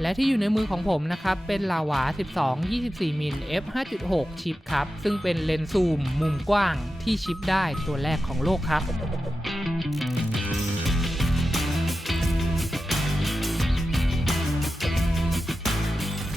และที่อยู่ในมือของผมนะครับเป็นลาวา 12 24 มิล f 5.6 ชิปครับ ซึ่งเป็นเลนส์ซูม มุมกว้างที่ชิปได้ตัวแรกของโลกครับ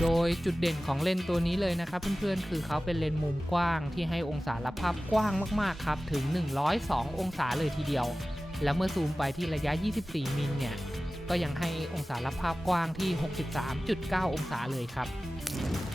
โดยจุดเด่นของเลนส์ตัวนี้เลยนะครับเพื่อนๆ คือเขาเป็นเลนส์มุมกว้างที่ให้องศารับภาพกว้างมากๆครับ ถึง 102 องศาเลยทีเดียว แล้วเมื่อซูมไปที่ระยะ 24 มิลเนี่ย ก็ยังให้องศารับภาพกว้างที่ 63.9 องศาเลยครับ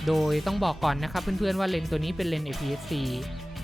โดยต้องบอกก่อนนะครับเพื่อนๆว่าเลนส์ตัวนี้เป็นเลนส์ APS-C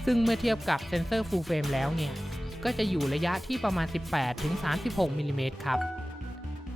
ซึ่งเมื่อเทียบกับเซนเซอร์ Full Frame แล้วเนี่ย ก็จะอยู่ระยะที่ประมาณ 18-36มิลลิเมตรครับ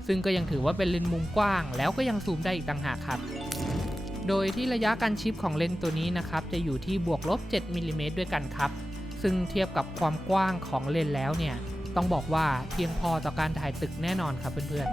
ซึ่งก็ยังถือว่าเป็นเลนส์มุมกว้าง แล้วก็ยังซูมได้อีกต่างหากครับ โดยที่ระยะการชิปของเลนส์ตัวนี้นะครับ จะอยู่ที่บวกลบ7มิลลิเมตรด้วยกันครับ ซึ่งเทียบกับความกว้างของเลนส์แล้วเนี่ย ต้องบอกว่าเพียงพอต่อการถ่ายตึกแน่นอนครับเพื่อน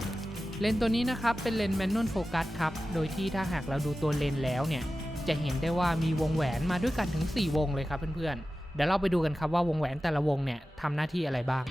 ๆ เลนส์ตัวนี้นะครับเป็นเลนส์แมนนวลโฟกัสครับ โดยที่ถ้าหากเราดูตัวเลนส์แล้วเนี่ย จะเห็นได้ว่ามีวงแหวนมาด้วยกันถึง 4 วงเลยครับเพื่อนๆ เดี๋ยวเราไปดูกันครับว่าวงแหวนแต่ละวงเนี่ยทำหน้าที่อะไรบ้าง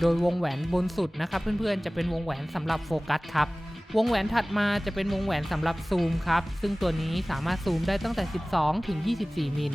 โดยวงแหวนบนสุดนะครับเพื่อนๆ จะเป็นวงแหวนสำหรับโฟกัสครับ วงแหวนถัดมาจะเป็นวงแหวนสำหรับซูมครับ ซึ่งตัวนี้สามารถซูมได้ตั้งแต่ 12 ถึง 24 มิล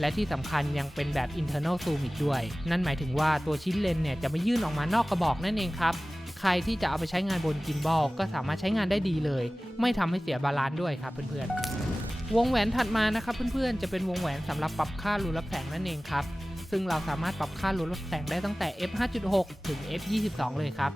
และที่สำคัญยังเป็นแบบ internal zoom อีกด้วย นั่นหมายถึงว่าตัวชิ้นเลนเนี่ยจะไม่ยื่นออกมานอกกระบอกนั่นเองครับ ใครที่จะเอาไปใช้งานบนกิมบอลก็สามารถใช้งานได้ดีเลย ไม่ทำให้เสียบาลานซ์ด้วยครับเพื่อนๆ วงแหวนถัดมานะครับเพื่อนๆ จะเป็นวงแหวนสำหรับปรับค่ารูรับแสงนั่นเองครับซึ่งเราสามารถปรับค่ารูรับแสงได้ตั้งแต่ f 5.6ถึง f 22เลยครับ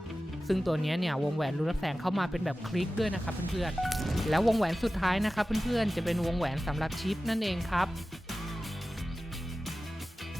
ซึ่งตัวนี้เนี่ยวงแหวนรูรับแสงเข้ามาเป็นแบบคลิกด้วยนะครับเพื่อนๆ แล้ววงแหวนสุดท้ายนะครับเพื่อนๆ จะเป็นวงแหวนสำหรับชิปนั่นเองครับ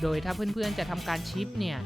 โดยถ้าเพื่อนๆจะทำการชิปเนี่ย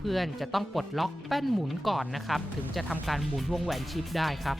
เพื่อนๆจะต้องปลดล็อกแป้นหมุนก่อนนะครับ ถึงจะทำการหมุนวงแหวนชิปได้ครับ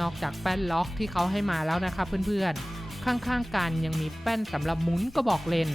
นอกจากแป้นล็อกที่เขาให้มาแล้วนะครับเพื่อนๆ ข้างๆกันยังมีแป้นสำหรับหมุนกระบอกเลน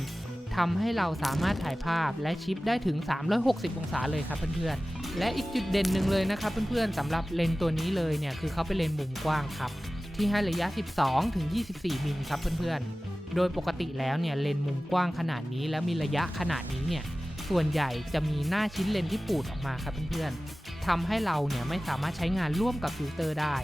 ทำให้เราสามารถถ่ายภาพและชิปได้ถึง 360 องศาเลยครับเพื่อนๆ และอีกจุดเด่นหนึ่งเลยนะครับเพื่อนๆสำหรับเลนตัวนี้เลยเนี่ยคือเขาเป็นเลนมุมกว้างครับ ที่ให้ระยะ 12 ถึง 24 มิลครับเพื่อนๆ โดยปกติแล้วเนี่ยเลนมุมกว้างขนาดนี้แล้วมีระยะขนาดนี้เนี่ยส่วนใหญ่จะมีหน้าชิ้นเลนที่ปูดออกมาครับเพื่อนๆทำให้เราเนี่ยไม่สามารถใช้งานร่วมกับฟิลเตอร์ได้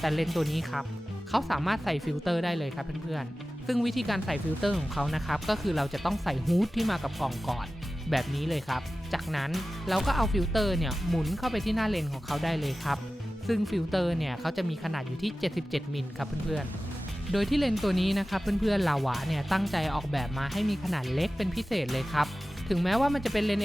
แต่เลนตัวนี้ครับเขาสามารถใส่ฟิลเตอร์ได้เลยครับเพื่อนๆ ซึ่งวิธีการใส่ฟิลเตอร์ของเขานะครับก็คือเราจะต้องใส่ฮูดที่มากับกล่องก่อนแบบนี้เลยครับ จากนั้นเราก็เอาฟิลเตอร์เนี่ยหมุนเข้าไปที่หน้าเลนของเขาได้เลยครับ ซึ่งฟิลเตอร์เนี่ยเขาจะมีขนาดอยู่ที่ 77 มิลครับเพื่อนๆ โดยที่เลนส์ตัวนี้นะครับเพื่อนๆลาวาเนี่ยตั้งใจออกแบบมาให้มีขนาดเล็กเป็นพิเศษเลยครับ ถึงแม้ว่ามันจะเป็นเลนส์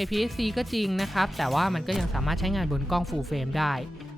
APS-C ก็จริงนะครับ แต่ว่ามันก็ยังสามารถใช้งานบนกล้อง full frame ได้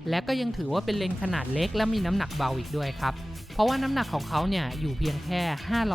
และก็ยังถือว่าเป็นเลนส์ขนาดเล็กและมีน้ำหนักเบาอีกด้วยครับ เพราะว่าน้ำหนักของเขาเนี่ยอยู่เพียงแค่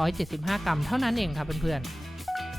575 กรัม เท่านั้นเองครับเพื่อนๆ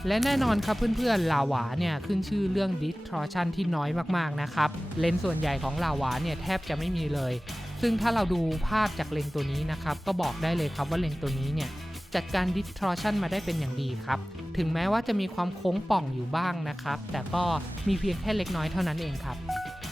และแน่นอนครับเพื่อนๆลาวาเนี่ยขึ้นชื่อเรื่อง distortion ที่น้อยมากๆนะครับเลนส์ส่วนใหญ่ของลาวาเนี่ยแทบจะไม่มีเลย ซึ่งถ้าเราดูภาพจากเลนส์ตัวนี้นะครับก็บอกได้เลยครับว่าเลนส์ตัวนี้เนี่ยจัดการ distortion มาได้เป็นอย่างดีครับ ถึงแม้ว่าจะมีความโค้งป่องอยู่บ้างนะครับ แต่ก็มีเพียงแค่เล็กน้อยเท่านั้นเองครับ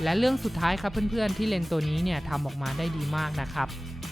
และเรื่องสุดท้ายครับเพื่อนๆ ที่เลนส์ตัวนี้เนี่ยทำออกมาได้ดีมากนะครับ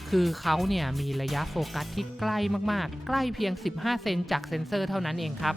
คือเขาเนี่ยมีระยะโฟกัสที่ใกล้มากๆ ใกล้เพียง 15 เซนจากเซนเซอร์เท่านั้นเองครับ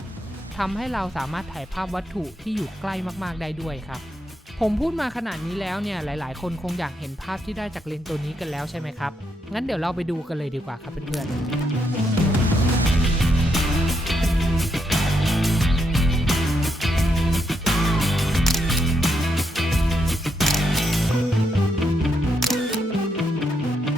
ทำให้เราสามารถถ่ายภาพวัตถุที่อยู่ใกล้มากๆได้ด้วยครับ ผมพูดมาขนาดนี้แล้วเนี่ยหลาย ๆ คนคงอยากเห็นภาพที่ได้จากเลนส์ตัวนี้กันแล้วใช่ไหมครับ งั้นเดี๋ยวเราไปดูกันเลยดีกว่าครับเพื่อนๆ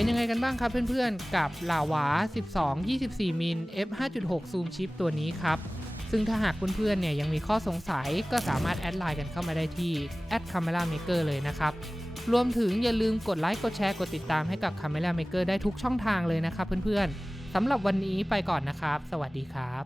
เป็นยังไงกันบ้างครับเพื่อนๆ กับลาวา 12 24 มิล f 5.6 ซูมชิปตัวนี้ครับ ซึ่งถ้าหากเพื่อนๆ เนี่ยยังมีข้อสงสัยก็สามารถแอดไลน์กันเข้ามาได้ที่ @camera maker เลยนะครับ รวมถึงอย่าลืมกดไลค์กดแชร์กดติดตามให้กับ Camera Maker ได้ทุกช่องทางเลยนะครับเพื่อนๆสำหรับวันนี้ไปก่อนนะครับ สวัสดีครับ